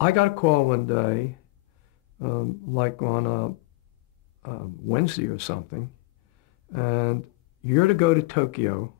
I got a call one day, um, like on a, a Wednesday or something, and you're to go to Tokyo,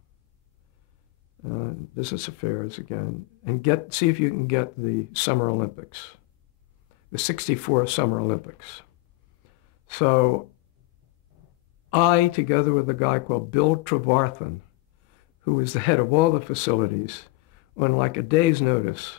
uh, business affairs again, and get see if you can get the Summer Olympics, the 64 Summer Olympics. So I, together with a guy called Bill Trevarthen, who was the head of all the facilities, on like a day's notice,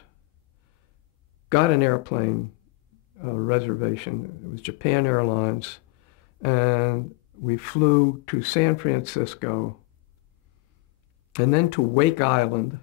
got an airplane uh, reservation. It was Japan Airlines, and we flew to San Francisco and then to Wake Island,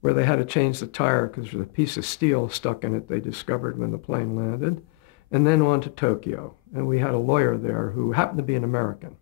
where they had to change the tire because there's a piece of steel stuck in it they discovered when the plane landed, and then on to Tokyo. And we had a lawyer there who happened to be an American.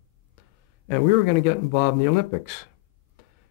And we were going to get involved in the Olympics.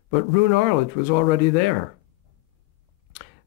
But Roone Arledge was already there.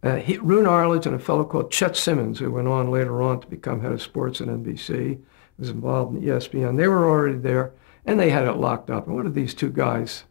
Uh, he, Roone Arledge and a fellow called Chet Simmons, who went on later on to become head of sports at NBC, was involved in ESPN. They were already there, and they had it locked up. And what are these two guys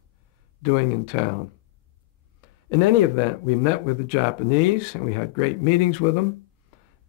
doing in town? In any event, we met with the Japanese, and we had great meetings with them,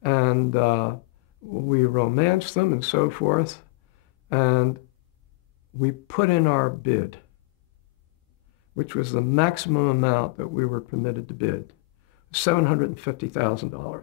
and uh, we romanced them and so forth, and we put in our bid, which was the maximum amount that we were permitted to bid. $750,000.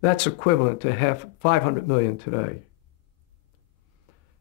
That's equivalent to half 500 million today.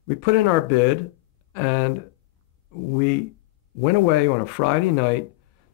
We put in our bid and we went away on a Friday night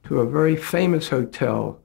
to a very famous hotel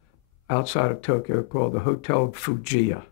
outside of Tokyo called the Hotel Fujiya.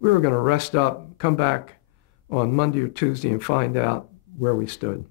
We were going to rest up, come back on Monday or Tuesday and find out where we stood.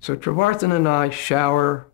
So Trevarthen and I shower,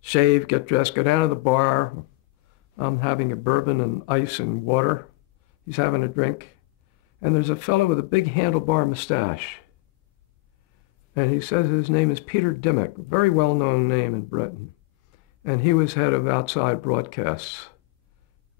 shave, get dressed, go down to the bar. I'm having a bourbon and ice and water. He's having a drink. And there's a fellow with a big handlebar mustache. And he says his name is Peter Dimmock, a very well-known name in Britain. And he was head of outside broadcasts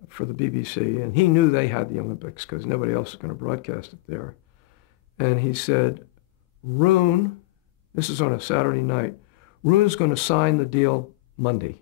for the BBC. And he knew they had the Olympics because nobody else was going to broadcast it there. And he said, Roone, this is on a Saturday night, Roone's going to sign the deal Monday.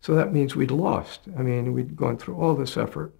So that means we'd lost. I mean, we'd gone through all this effort.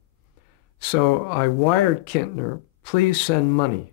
So I wired Kintner, please send money.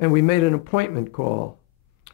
And we made an appointment call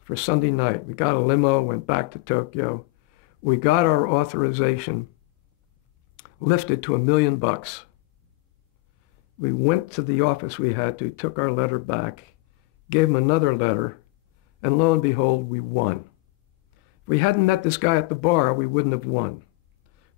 for Sunday night. We got a limo, went back to Tokyo. We got our authorization lifted to a million bucks. We went to the office we had to, took our letter back, gave them another letter, and lo and behold, we won. If we hadn't met this guy at the bar, we wouldn't have won.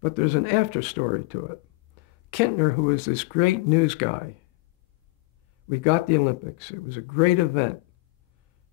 But there's an after story to it. Kintner, who was this great news guy, we got the Olympics. It was a great event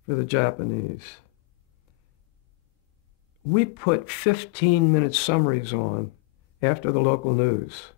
for the Japanese. We put 15 minute summaries on after the local news.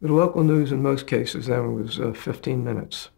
The local news in most cases then was uh, 15 minutes.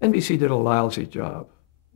NBC did a lousy job,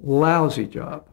lousy job.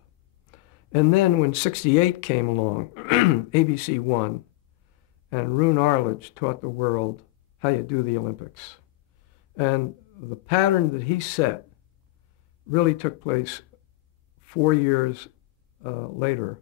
And then when 68 came along, ABC won, and Roone Arledge taught the world how you do the Olympics. And the pattern that he set really took place four years uh, later.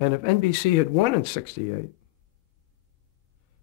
And if NBC had won in 68,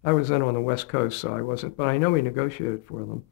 I was then on the West Coast, so I wasn't, but I know he negotiated for them.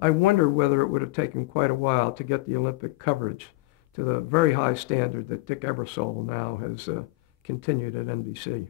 I wonder whether it would have taken quite a while to get the Olympic coverage to the very high standard that Dick Ebersol now has uh, continued at NBC.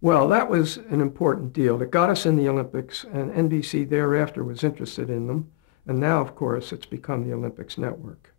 Well, that was an important deal. It got us in the Olympics, and NBC thereafter was interested in them. And now, of course, it's become the Olympics Network.